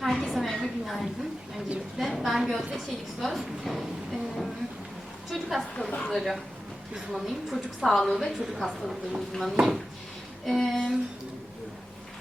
Herkese merhaba, günaydın öncelikle. Ben Gözde Çeliksöz. Ee, çocuk hastalıkları uzmanıyım. Çocuk sağlığı ve çocuk hastalıkları uzmanıyım. Ee,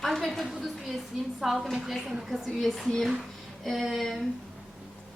Ankara Budus üyesiyim. Sağlık Emekçileri Sendikası üyesiyim. Ee,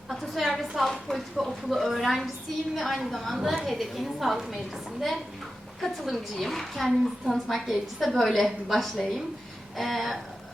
Atasoyer ve Sağlık Politika Okulu öğrencisiyim ve aynı zamanda HDP'nin Sağlık Meclisi'nde katılımcıyım. Kendimizi tanıtmak gerekirse böyle başlayayım. Ee,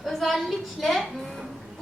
özellikle m,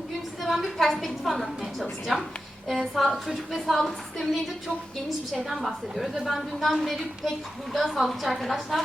bugün size ben bir perspektif anlatmaya çalışacağım. Ee, çocuk ve sağlık sistemi deyince çok geniş bir şeyden bahsediyoruz ve ben dünden beri pek burada sağlıkçı arkadaşlar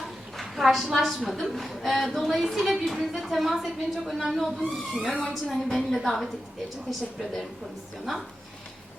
karşılaşmadım. Ee, dolayısıyla birbirinize temas etmenin çok önemli olduğunu düşünüyorum. Onun için hani beni de davet ettikleri için teşekkür ederim komisyona.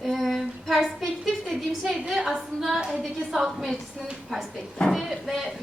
Ee, perspektif dediğim şey de aslında HDK Sağlık Meclisi'nin perspektifi ve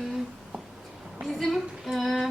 bizim e,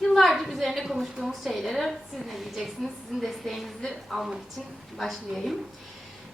yıllardır üzerine konuştuğumuz şeylere siz ne diyeceksiniz? Sizin desteğinizi almak için başlayayım.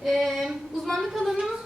Ee, uzmanlık alanım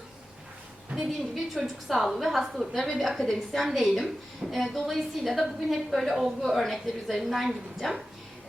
dediğim gibi çocuk sağlığı ve hastalıkları ve bir akademisyen değilim. Ee, dolayısıyla da bugün hep böyle olgu örnekleri üzerinden gideceğim.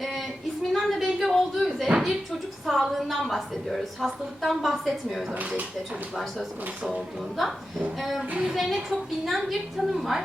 Ee, isminden de belli olduğu üzere bir çocuk sağlığından bahsediyoruz. Hastalıktan bahsetmiyoruz öncelikle çocuklar söz konusu olduğunda. Ee, bunun üzerine çok bilinen bir tanım var.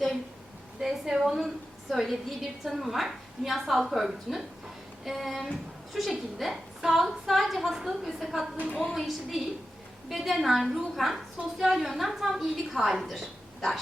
Ee, DSO'nun söylediği bir tanım var. Dünya Sağlık Örgütü'nün. Ee, şu şekilde, sağlık sadece hastalık ve sakatlığın olmayışı değil, bedenen, ruhen, sosyal yönden tam iyilik halidir der.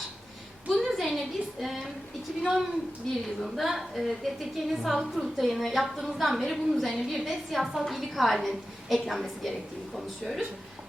Bunun üzerine biz e, 2011 yılında e, DTK'nin sağlık kurultayını yaptığımızdan beri bunun üzerine bir de siyasal iyilik halinin eklenmesi gerektiğini konuşuyoruz.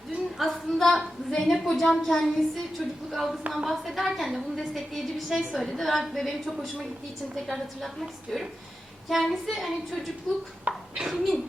Dün aslında Zeynep Hocam kendisi çocukluk algısından bahsederken de bunu destekleyici bir şey söyledi ve- benim çok hoşuma gittiği için tekrar hatırlatmak istiyorum. Kendisi hani çocukluk kimin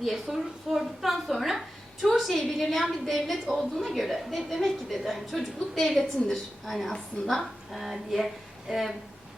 diye soru, sorduktan sonra çoğu şeyi belirleyen bir devlet olduğuna göre de, demek ki dedi hani çocukluk devletindir hani aslında e, diye e,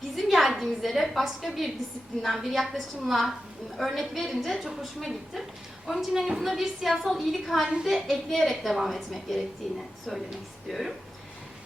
bizim geldiğimiz yere başka bir disiplinden bir yaklaşımla örnek verince çok hoşuma gitti. Onun için hani buna bir siyasal iyilik halinde ekleyerek devam etmek gerektiğini söylemek istiyorum.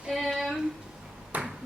E,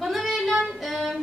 bana verilen e,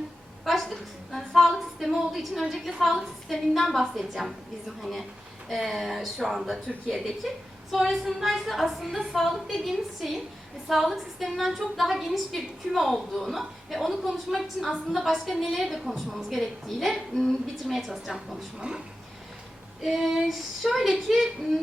başlık e, sağlık sistemi olduğu için öncelikle sağlık sisteminden bahsedeceğim bizim hani e, şu anda Türkiye'deki. Sonrasında ise aslında sağlık dediğimiz şeyin e, sağlık sisteminden çok daha geniş bir küme olduğunu ve onu konuşmak için aslında başka neleri de konuşmamız gerektiğiyle bitirmeye çalışacağım konuşmamı. E, şöyle ki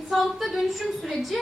sağlıkta dönüşüm süreci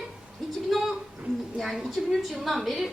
2010 yani 2003 yılından beri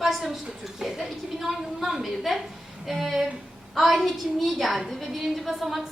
başlamıştı Türkiye'de. 2010 yılından beri de e, aile hekimliği geldi ve birinci basamak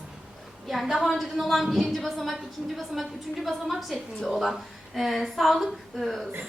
yani daha önceden olan birinci basamak, ikinci basamak, üçüncü basamak şeklinde olan e, sağlık e,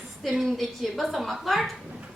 sistemindeki basamaklar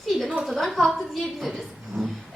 fiilen ortadan kalktı diyebiliriz.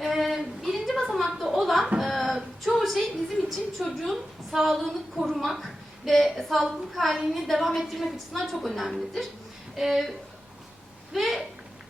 E, birinci basamakta olan e, çoğu şey bizim için çocuğun sağlığını korumak ve sağlıklı halini devam ettirmek açısından çok önemlidir. E, ve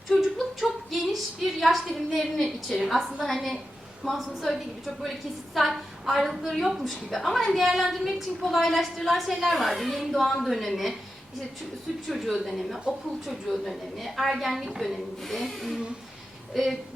çocukluk çok geniş bir yaş dilimlerini içerir. Aslında hani Mahsun söylediği gibi çok böyle kesitsel ayrılıkları yokmuş gibi. Ama hani değerlendirmek için kolaylaştırılan şeyler vardır. Yeni doğan dönemi, işte süt çocuğu dönemi, okul çocuğu dönemi, ergenlik dönemi gibi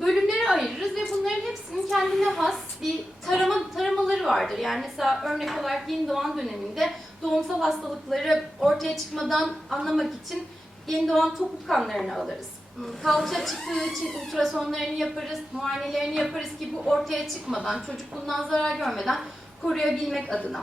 bölümlere ayırırız ve bunların hepsinin kendine has bir tarama taramaları vardır. Yani mesela örnek olarak yeni doğan döneminde doğumsal hastalıkları ortaya çıkmadan anlamak için yeni doğan topuk kanlarını alırız. Kalça çıktığı için ultrasonlarını yaparız, muayenelerini yaparız ki bu ortaya çıkmadan, çocuk bundan zarar görmeden koruyabilmek adına.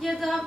Ya da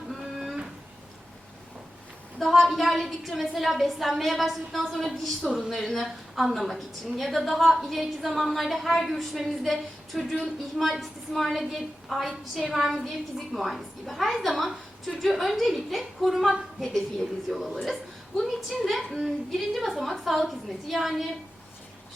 daha ilerledikçe mesela beslenmeye başladıktan sonra diş sorunlarını anlamak için ya da daha ileriki zamanlarda her görüşmemizde çocuğun ihmal istismarına diye ait bir şey var mı diye fizik muayenesi gibi. Her zaman çocuğu öncelikle korumak hedefiyle biz yol alırız. Bunun için de m, birinci basamak sağlık hizmeti yani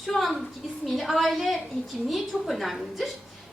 şu anki ismiyle aile hekimliği çok önemlidir.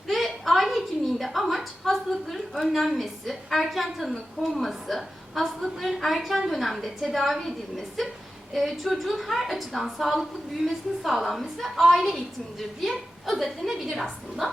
Ve aile hekimliğinde amaç hastalıkların önlenmesi, erken tanının konması, hastalıkların erken dönemde tedavi edilmesi, e, çocuğun her açıdan sağlıklı büyümesinin sağlanması aile eğitimidir diye özetlenebilir aslında.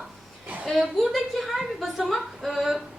E, Buradaki her bir basamak e,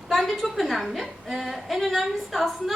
bence çok önemli. En önemlisi de aslında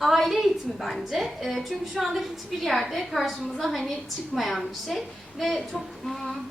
aile eğitimi bence. Çünkü şu anda hiçbir yerde karşımıza hani çıkmayan bir şey ve çok hmm,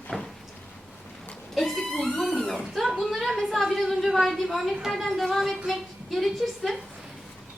eksik bulduğum bir nokta. Bunlara mesela biraz önce verdiğim örneklerden devam etmek gerekirse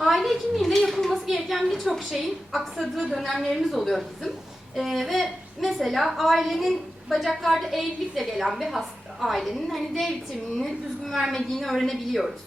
Aile hekimliğinde yapılması gereken birçok şeyin aksadığı dönemlerimiz oluyor bizim. Ee, ve mesela ailenin bacaklarda eğrilikle gelen bir hasta ailenin hani D vitaminini düzgün vermediğini öğrenebiliyoruz.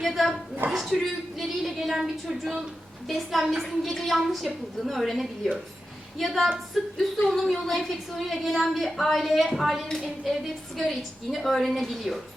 Ya da diş çürükleriyle gelen bir çocuğun beslenmesinin gece yanlış yapıldığını öğrenebiliyoruz. Ya da sık üst solunum yolu enfeksiyonuyla gelen bir aileye ailenin ev- evde sigara içtiğini öğrenebiliyoruz.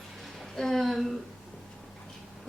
Ee,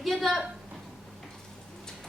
ya da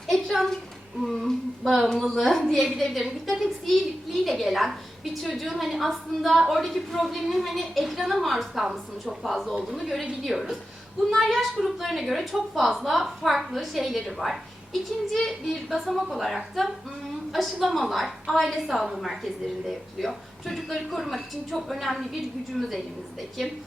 ekran hmm, bağımlılığı diyebilirim. Dikkat eksikliğiyle gelen bir çocuğun hani aslında oradaki probleminin hani ekrana maruz kalmasının çok fazla olduğunu görebiliyoruz. Bunlar yaş gruplarına göre çok fazla farklı şeyleri var. İkinci bir basamak olarak da hmm, aşılamalar aile sağlığı merkezlerinde yapılıyor. Çocukları korumak için çok önemli bir gücümüz elimizdeki.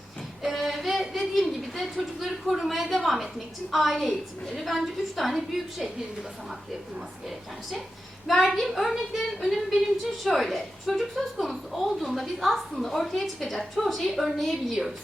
Ee, ve dediğim gibi de çocukları korumaya devam etmek için aile eğitimleri. Bence üç tane büyük şey birinci basamakta yapılması gereken şey. Verdiğim örneklerin önemi benim için şöyle. Çocuk söz konusu olduğunda biz aslında ortaya çıkacak çoğu şeyi önleyebiliyoruz.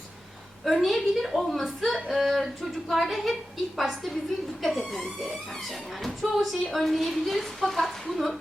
Önleyebilir olması e, çocuklarda hep ilk başta bizim dikkat etmemiz gereken şey. Yani çoğu şeyi önleyebiliriz fakat bunu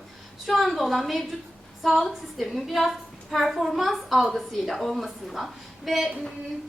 şu anda olan mevcut sağlık sisteminin biraz performans algısıyla olmasından ve mm,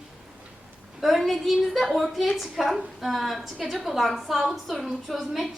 önlediğimizde ortaya çıkan, e, çıkacak olan sağlık sorununu çözmek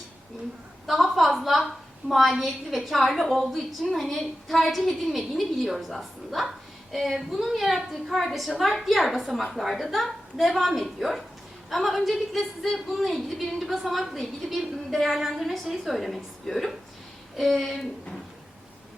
daha fazla maliyetli ve karlı olduğu için hani tercih edilmediğini biliyoruz aslında. E, Bunun yarattığı kargaşalar diğer basamaklarda da devam ediyor. Ama öncelikle size bununla ilgili, birinci basamakla ilgili bir değerlendirme şeyi söylemek istiyorum.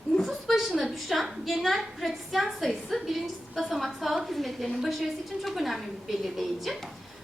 Nüfus başına düşen genel pratisyen sayısı birinci basamak sağlık hizmetlerinin başarısı için çok önemli bir belirleyici.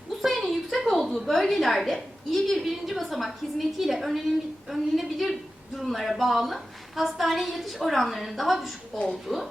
Bu sayının yüksek olduğu bölgelerde iyi bir birinci basamak hizmetiyle önlenebil- önlenebilir durumlara bağlı hastaneye yatış oranlarının daha düşük olduğu,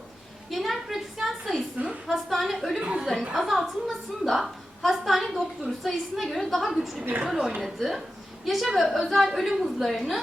genel pratisyen sayısının hastane ölüm hızlarının azaltılmasında hastane doktoru sayısına göre daha güçlü bir rol oynadığı, yaşa ve özel ölüm hızlarını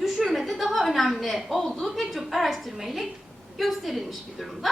düşürmede daha önemli olduğu pek çok araştırma ile gösterilmiş bir durumda.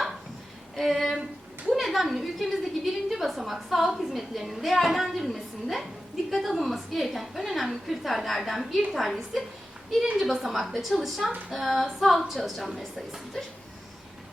Ee, bu nedenle ülkemizdeki birinci basamak sağlık hizmetlerinin değerlendirilmesinde dikkat alınması gereken en önemli kriterlerden bir tanesi birinci basamakta çalışan e, sağlık çalışanları sayısıdır.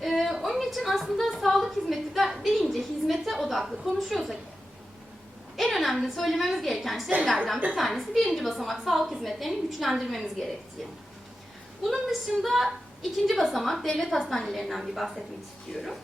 Ee, onun için aslında sağlık hizmeti de deyince hizmete odaklı konuşuyorsak en önemli söylememiz gereken şeylerden bir tanesi birinci basamak sağlık hizmetlerini güçlendirmemiz gerektiği. Bunun dışında ikinci basamak devlet hastanelerinden bir bahsetmek istiyorum.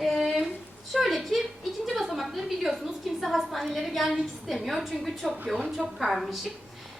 Ee, şöyle ki ikinci basamakları biliyorsunuz kimse hastanelere gelmek istemiyor çünkü çok yoğun, çok karmaşık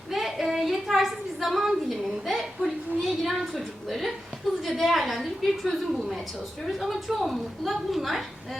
ve e, yetersiz bir zaman diliminde polikliniğe giren çocukları hızlıca değerlendirip bir çözüm bulmaya çalışıyoruz ama çoğunlukla bunlar e,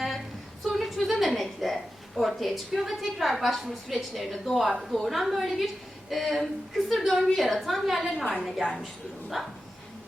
sorunu çözememekle ortaya çıkıyor ve tekrar başvuru süreçlerini doğar, doğuran böyle bir e, kısır döngü yaratan yerler haline gelmiş durumda.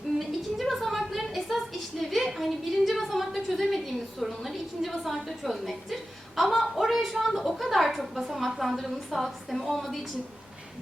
M, İkinci basamakların esas işlevi hani birinci basamakta çözemediğimiz sorunları ikinci basamakta çözmektir. Ama oraya şu anda o kadar çok basamaklandırılmış sağlık sistemi olmadığı için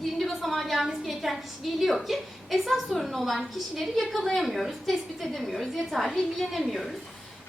birinci basamağa gelmesi gereken kişi geliyor ki esas sorunu olan kişileri yakalayamıyoruz, tespit edemiyoruz, yeterli ilgilenemiyoruz.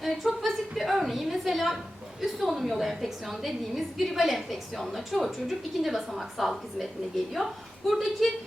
Ee, çok basit bir örneği mesela üst solunum yolu enfeksiyonu dediğimiz gribal enfeksiyonla çoğu çocuk ikinci basamak sağlık hizmetine geliyor. Buradaki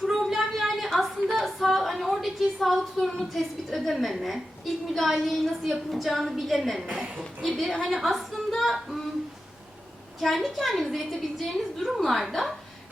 problem yani aslında sağ, hani oradaki sağlık sorunu tespit edememe, ilk müdahaleyi nasıl yapılacağını bilememe gibi hani aslında kendi kendimize yetebileceğimiz durumlarda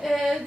e,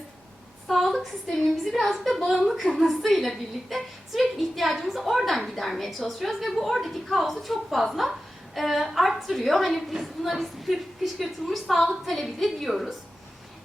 sağlık sisteminin bizi birazcık da bağımlı kılmasıyla birlikte sürekli ihtiyacımızı oradan gidermeye çalışıyoruz ve bu oradaki kaosu çok fazla e, arttırıyor. Hani biz buna biz kır- kışkırtılmış sağlık talebi de diyoruz.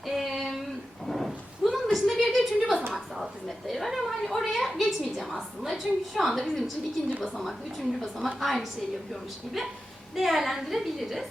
E, bunun dışında bir de üçüncü basamak sağlık hizmetleri var ama hani oraya geçmeyeceğim aslında. Çünkü şu anda bizim için ikinci basamak, üçüncü basamak aynı şeyi yapıyormuş gibi değerlendirebiliriz.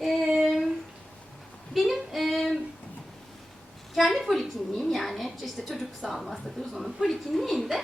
E, benim e, kendi polikliniğim yani işte çocuk sağlığı hastalığı uzmanı polikliniğinde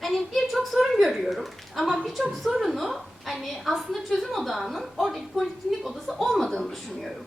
hani birçok sorun görüyorum ama birçok sorunu hani aslında çözüm odağının oradaki poliklinik odası olmadığını düşünüyorum.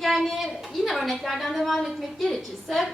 Yani yine örneklerden devam etmek gerekirse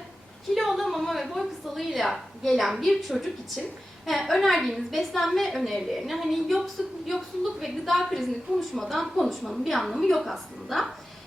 kilo alamama ve boy kısalığıyla gelen bir çocuk için e, önerdiğimiz beslenme önerilerini hani yoksulluk, yoksulluk ve gıda krizini konuşmadan konuşmanın bir anlamı yok aslında.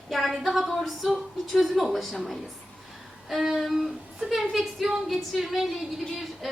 Yani daha doğrusu bir çözüme ulaşamayız. Ee, sık geçirme ile ilgili bir e,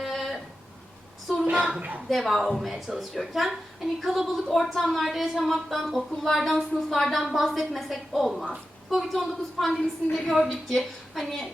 soruna deva olmaya çalışıyorken hani kalabalık ortamlarda yaşamaktan, okullardan, sınıflardan bahsetmesek olmaz. Covid-19 pandemisinde gördük ki hani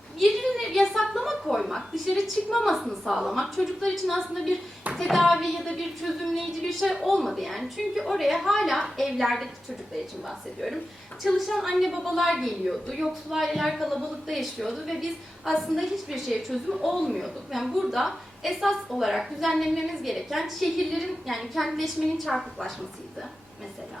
birine yasaklama koymak, dışarı çıkmamasını sağlamak çocuklar için aslında bir tedavi ya da bir çözümleyici bir şey olmadı yani. Çünkü oraya hala evlerdeki çocuklar için bahsediyorum. Çalışan anne babalar geliyordu, yoksul aileler kalabalıkta yaşıyordu ve biz aslında hiçbir şeye çözüm olmuyorduk. Yani burada esas olarak düzenlememiz gereken şehirlerin yani kentleşmenin çarpıklaşmasıydı mesela.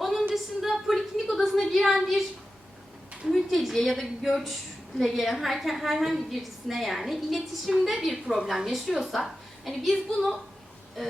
Onun dışında poliklinik odasına giren bir mülteciye ya da göçle gelen her- herhangi birisine yani iletişimde bir problem yaşıyorsak hani biz bunu e,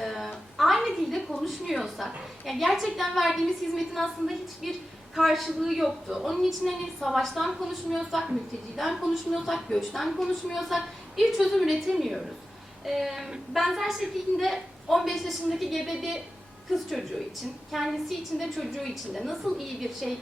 aynı dilde konuşmuyorsak yani gerçekten verdiğimiz hizmetin aslında hiçbir karşılığı yoktu. Onun için hani savaştan konuşmuyorsak, mülteciden konuşmuyorsak, göçten konuşmuyorsak bir çözüm üretemiyoruz. E, benzer şekilde 15 yaşındaki gebe bir kız çocuğu için, kendisi için de çocuğu için de nasıl iyi bir şey,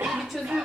iyi bir çözüm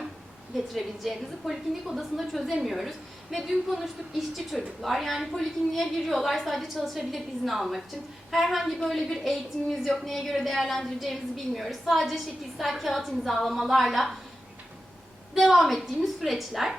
getirebileceğimizi poliklinik odasında çözemiyoruz. Ve dün konuştuk işçi çocuklar. Yani polikliniğe giriyorlar sadece çalışabilir izni almak için. Herhangi böyle bir eğitimimiz yok. Neye göre değerlendireceğimizi bilmiyoruz. Sadece şekilsel kağıt imzalamalarla devam ettiğimiz süreçler.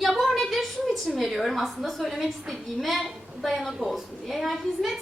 Ya bu örnekleri şunun için veriyorum aslında söylemek istediğime dayanak olsun diye. Yani hizmet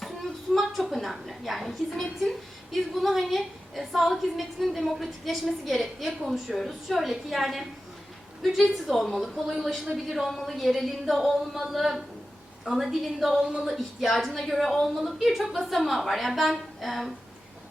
sun- sunmak çok önemli. Yani hizmetin biz bunu hani e, sağlık hizmetinin demokratikleşmesi gerek diye konuşuyoruz. Şöyle ki yani ücretsiz olmalı, kolay ulaşılabilir olmalı, yerelinde olmalı, ana dilinde olmalı, ihtiyacına göre olmalı. Birçok basamağı var. Yani ben e,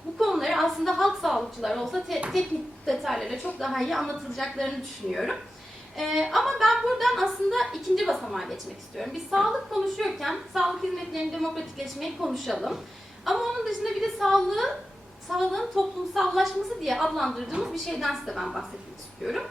bu konuları aslında halk sağlıkçıları olsa te- teknik detaylarla çok daha iyi anlatılacaklarını düşünüyorum. E, ama ben buradan aslında ikinci basamağa geçmek istiyorum. Biz sağlık konuşuyorken sağlık hizmetlerinin demokratikleşmeyi konuşalım. Ama onun dışında bir de sağlığı, sağlığın toplumsallaşması diye adlandırdığımız bir şeyden size ben bahsetmek istiyorum.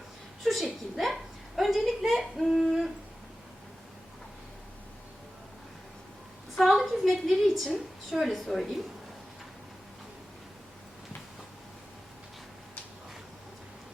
Şu şekilde. Öncelikle ım, sağlık hizmetleri için şöyle söyleyeyim.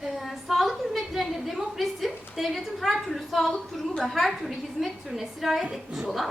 Ee, sağlık hizmetlerinde demokrasi, devletin her türlü sağlık kurumu ve her türlü hizmet türüne sirayet etmiş olan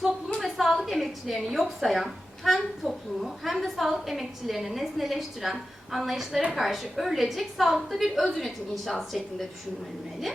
toplumu ve sağlık emekçilerini yok sayan, hem toplumu hem de sağlık emekçilerini nesneleştiren anlayışlara karşı örülecek sağlıkta bir öz yönetim inşası şeklinde düşünülmeli.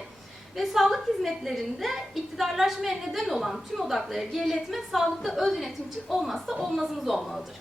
Ve sağlık hizmetlerinde iktidarlaşmaya neden olan tüm odakları geriletme sağlıkta öz yönetim için olmazsa olmazımız olmalıdır.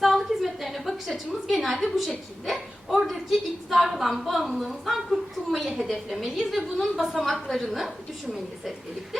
Sağlık hizmetlerine bakış açımız genelde bu şekilde. Oradaki iktidar olan bağımlılığımızdan kurtulmayı hedeflemeliyiz ve bunun basamaklarını düşünmeliyiz hep birlikte.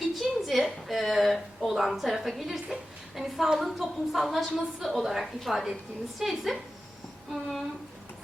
İkinci e, olan tarafa gelirsek, hani sağlığın toplumsallaşması olarak ifade ettiğimiz şey ise hmm,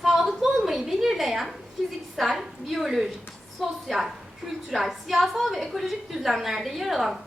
sağlıklı olmayı belirleyen fiziksel, biyolojik, sosyal, kültürel, siyasal ve ekolojik düzenlerde yer alan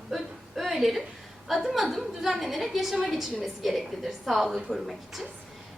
öğelerin adım adım düzenlenerek yaşama geçirilmesi gereklidir sağlığı korumak için.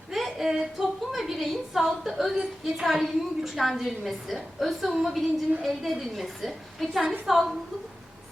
Ve e, toplum ve bireyin sağlıkta öz yeterliliğinin güçlendirilmesi, öz savunma bilincinin elde edilmesi ve kendi sağlıklı,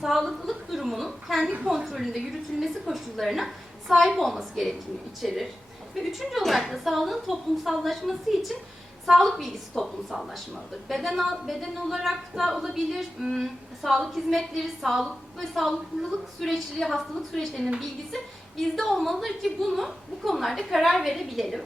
sağlıklılık durumunun kendi kontrolünde yürütülmesi koşullarına sahip olması gerektiğini içerir. Ve üçüncü olarak da sağlığın toplumsallaşması için sağlık bilgisi toplumsallaşmalıdır. Beden, beden olarak da olabilir, hmm, sağlık hizmetleri, sağlık ve sağlıklılık süreçleri, hastalık süreçlerinin bilgisi bizde olmalıdır ki bunu bu konularda karar verebilelim.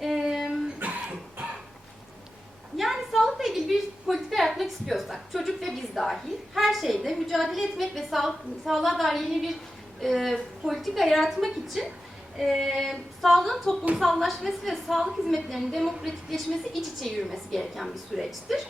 Ee, yani sağlıkla ilgili bir politika yapmak istiyorsak, çocuk ve biz dahil her şeyde mücadele etmek ve sağlık, sağlığa dair yeni bir e, politika yaratmak için e, sağlığın toplumsallaşması ve sağlık hizmetlerinin demokratikleşmesi iç içe yürümesi gereken bir süreçtir.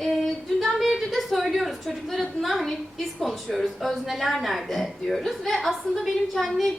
E, dünden beridir de söylüyoruz çocuklar adına hani biz konuşuyoruz özneler nerede diyoruz ve aslında benim kendi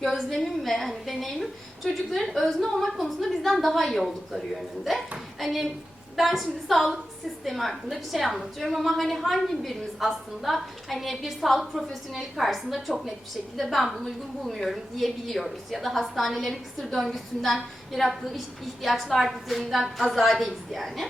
gözlemim ve hani deneyimim çocukların özne olmak konusunda bizden daha iyi oldukları yönünde. Hani ben şimdi sağlık sistemi hakkında bir şey anlatıyorum ama hani hangi birimiz aslında hani bir sağlık profesyoneli karşısında çok net bir şekilde ben bunu uygun bulmuyorum diyebiliyoruz. Ya da hastanelerin kısır döngüsünden yarattığı iht- ihtiyaçlar üzerinden azadeyiz yani.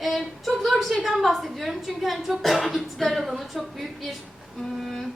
Ee, çok zor bir şeyden bahsediyorum çünkü hani çok büyük bir iktidar alanı, çok büyük bir hmm,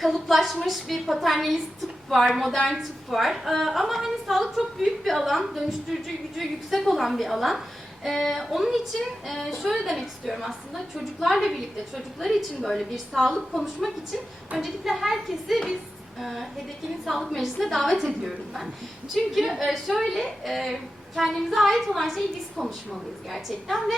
kalıplaşmış bir paternalist tıp var, modern tıp var. Ee, ama hani sağlık çok büyük bir alan, dönüştürücü gücü yüksek olan bir alan. Ee, onun için e, şöyle demek istiyorum aslında çocuklarla birlikte çocuklar için böyle bir sağlık konuşmak için öncelikle herkesi biz e, HEDEK'in Sağlık Meclisi'ne davet ediyorum ben. Çünkü e, şöyle e, kendimize ait olan şeyi biz konuşmalıyız gerçekten ve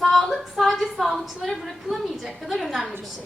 sağlık sadece sağlıkçılara bırakılamayacak kadar önemli bir şey.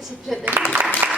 Teşekkür ederim.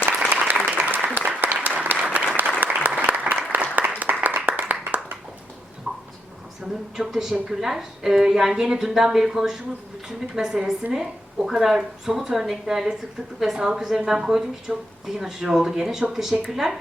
Sanırım çok teşekkürler. Ee, yani yine dünden beri konuştuğumuz bütünlük meselesini o kadar somut örneklerle tık tıklık ve sağlık üzerinden koydun ki çok zihin açıcı oldu gene. Çok teşekkürler.